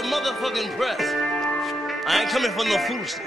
the motherfucking press. I ain't coming for no foolishness.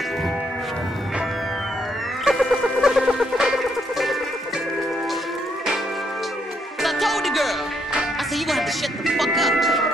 I told the girl, I said, you gonna have to shut the fuck up.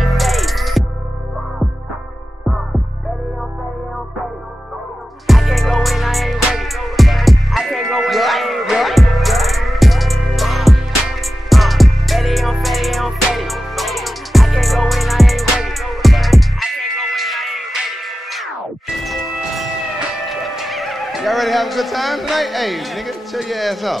Y'all ready to have a good time tonight? Hey, nigga, chill your ass out.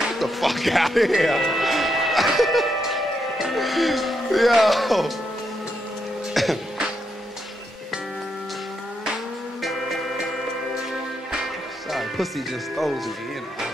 Get the fuck out of here. Yo. pussy just throws me, you know.